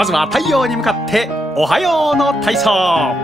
まずは太陽に向かっておはようの体操。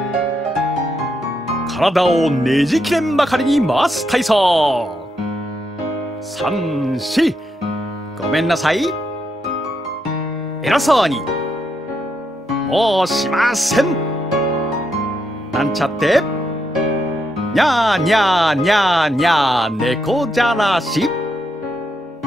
体をねじきれんばかりに回す体操。三四ごめんなさい。偉そうに。もうしません。なんちゃって。にゃーにゃーにゃーにゃー。猫じゃらし。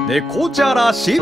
猫じゃらし。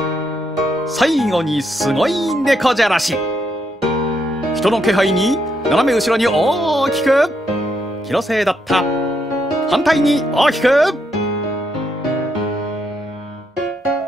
最後にすごい猫じゃらし。人の気配に斜め後ろに大きく。気のせいだった。反対に大きく。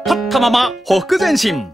立ったままほふ前進。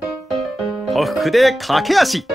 ほふで駆け足。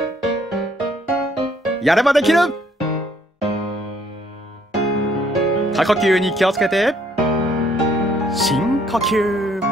やればできる。過呼吸に気をつけて。深呼吸。